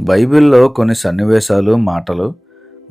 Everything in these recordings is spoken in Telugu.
బైబిల్లో కొన్ని సన్నివేశాలు మాటలు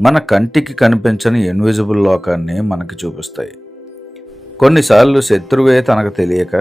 మన కంటికి కనిపించని ఇన్విజిబుల్ లోకాన్ని మనకి చూపిస్తాయి. కొన్నిసార్లు శత్రువే తనకు తెలియక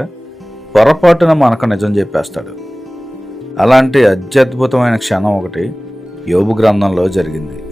పొరపాటున మనకు నిజం చెప్పేస్తాడు. అలాంటి అత్యద్భుతమైన క్షణం ఒకటి యోబు గ్రంథంలో జరిగింది.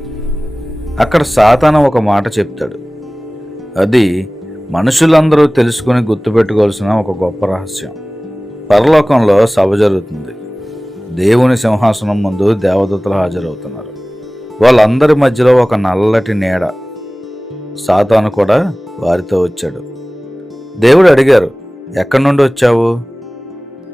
అక్కడ సాతాన ఒక మాట చెప్తాడు. అది మనుషులందరూ తెలుసుకుని గుర్తుపెట్టుకోవాల్సిన ఒక గొప్ప రహస్యం. పరలోకంలో సభ జరుగుతుంది. దేవుని సింహాసనం ముందు దేవదూతలు హాజరవుతున్నారు. వాళ్ళందరి మధ్యలో ఒక నల్లటి నీడ సాతాను కూడా వారితో వచ్చాడు. దేవుడు అడిగారు ఎక్కడి నుండి వచ్చావు?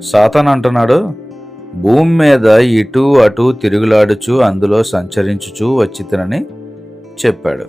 సాతాన్ అంటున్నాడు భూమి మీద ఇటు అటు తిరుగులాడుచు అందులో సంచరించుచు వచ్చితనని చెప్పాడు.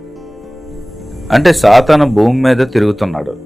అంటే సాతాను భూమి మీద తిరుగుతున్నాడు.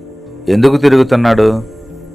ఎందుకు తిరుగుతున్నాడు?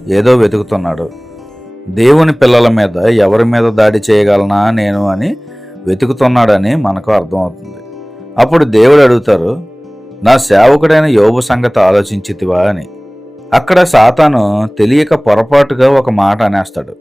ఏదో వెతుకుతున్నాడు. దేవుని పిల్లల మీద ఎవరి మీద దాడి చేయగలనా నేను అని వెతుకుతున్నాడని మనకు అర్థమవుతుంది. అప్పుడు దేవుడు అడుగుతారు నా సేవకుడైన యోబు సంగతి ఆలోచించితివా అని. అక్కడ సాతాను తెలియక పొరపాటుగా ఒక మాట అనేస్తాడు.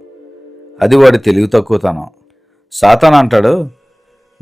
అది వాడి తెలివి తక్కువతనం. సాతాన్ అంటాడు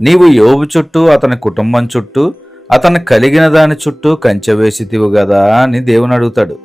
నీవు యోబు చుట్టూ అతని కుటుంబం చుట్టూ అతను కలిగిన దాని చుట్టూ కంచె వేసితివు కదా అని దేవుని అడుగుతాడు.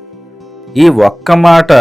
ఈ ఒక్క మాట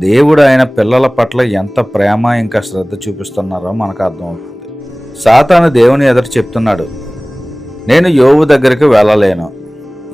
దేవుడు ఆయన పిల్లల పట్ల ఎంత ప్రేమ ఇంకా శ్రద్ధ చూపిస్తున్నారో మనకు అర్థమవుతుంది. సాతాను దేవుని ఎదురు చెప్తున్నాడు నేను యోవు దగ్గరికి వెళ్ళలేను.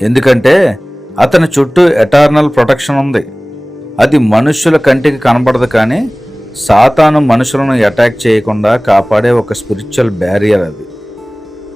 ఎందుకంటే అతని చుట్టూ ఎటర్నల్ ప్రొటెక్షన్ ఉంది. అది మనుష్యుల కంటికి కనబడదు కానీ సాతాను మనుషులను అటాక్ చేయకుండా కాపాడే ఒక స్పిరిచువల్ బ్యారియర్ అది.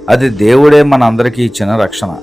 అది దేవుడే మనందరికీ ఇచ్చిన రక్షణ.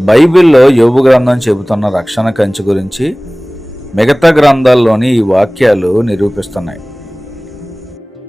బైబిల్లో యోగు గ్రంథం చెబుతున్న రక్షణ కంచి గురించి మిగతా గ్రంథాల్లోని ఈ వాక్యాలు నిరూపిస్తున్నాయి.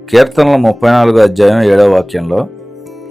కీర్తనల ముప్పై నాలుగు అధ్యాయం ఏడవ వాక్యంలో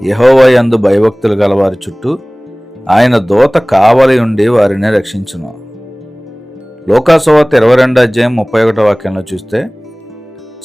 యహోవా యందు భయభక్తులు గలవారి చుట్టూ ఆయన దోత కావలి ఉండి వారిని రక్షించును. లోకాసువార్త ఇరవై రెండు అధ్యాయం ముప్పై ఒకటో వాక్యంలో చూస్తే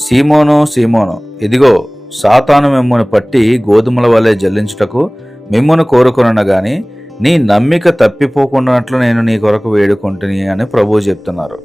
సీమోను సీమోను ఇదిగో సాతాను మిమ్మును పట్టి గోధుమల వలె జల్లించుటకు మిమ్మును కోరుకున్న గాని నీ నమ్మిక తప్పిపోకుండానట్లు నేను నీ కొరకు వేడుకుంటుని అని ప్రభువు చెప్తున్నారు.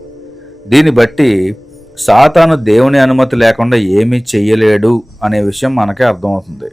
దీన్ని బట్టి సాతాను దేవుని అనుమతి లేకుండా ఏమీ చెయ్యలేడు అనే విషయం మనకే అర్థమవుతుంది.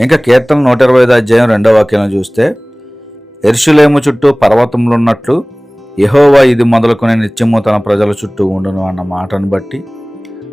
ఇంకా కీర్తన నూట ఇరవై ఐదు అధ్యాయం రెండో వాక్యం చూస్తే ఎర్షులేము చుట్టూ పర్వతములు ఉన్నట్లు యహోవా ఇది మొదలుకునే నిత్యము తన ప్రజల చుట్టూ ఉండును అన్న మాటను బట్టి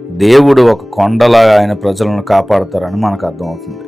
దేవుడు ఒక కొండలాగా ఆయన ప్రజలను కాపాడుతారని మనకు అర్థమవుతుంది.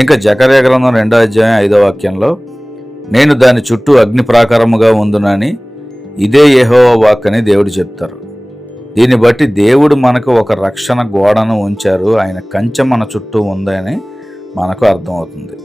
ఇంకా జకర్య గ్రంథం రెండో అధ్యాయం ఐదో వాక్యంలో నేను దాని చుట్టూ అగ్ని ప్రాకారముగా ఉందునని ఇదే యెహోవా వాక్ అని దేవుడు చెప్తారు. దీన్ని బట్టి దేవుడు మనకు ఒక రక్షణ గోడను ఉంచారు. ఆయన కంచె మన చుట్టూ ఉందని మనకు అర్థమవుతుంది.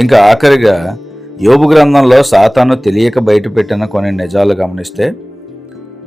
ఇంకా ఆఖరిగా యోబు గ్రంథంలో సాతాను తెలియక బయటపెట్టిన కొన్ని నిజాలు గమనిస్తే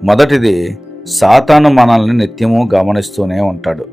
మొదటిది సాతాను మనల్ని నిత్యము గమనిస్తూనే ఉంటాడు.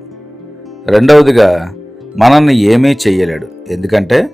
రెండవదిగా మనల్ని ఏమీ చెయ్యలేడు ఎందుకంటే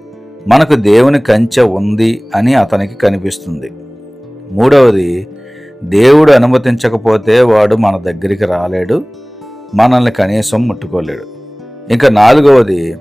మనకు దేవుని కంచె ఉంది అని అతనికి కనిపిస్తుంది. మూడవది దేవుడు అనుమతించకపోతే వాడు మన దగ్గరికి రాలేడు మనల్ని కనీసం ముట్టుకోలేడు. ఇంకా నాలుగవది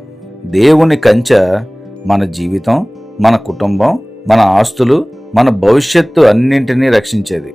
దేవుని కంచె మన జీవితం మన కుటుంబం మన ఆస్తులు మన భవిష్యత్తు అన్నింటినీ రక్షించేది.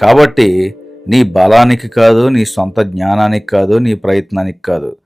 కాబట్టి నీ బలానికి కాదు నీ సొంత జ్ఞానానికి కాదు నీ ప్రయత్నానికి కాదు.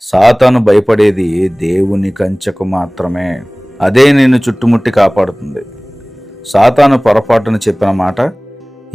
సాతాను భయపడేది దేవుని కంచెకు మాత్రమే. అదే నిన్ను చుట్టుముట్టి కాపాడుతుంది. సాతాను పొరపాటున చెప్పిన మాట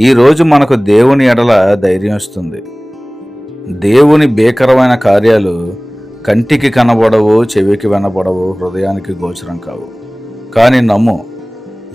ఈరోజు మనకు దేవుని ఎడల ధైర్యం ఇస్తుంది దేవుని భీకరమైన కార్యాలు కంటికి కనబడవు చెవికి వినబడవు హృదయానికి గోచరం కావు. కానీ నమ్ము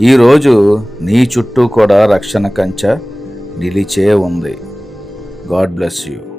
ఈరోజు నీ చుట్టూ కూడా రక్షణ కంచె నిలిచే ఉంది. God bless you.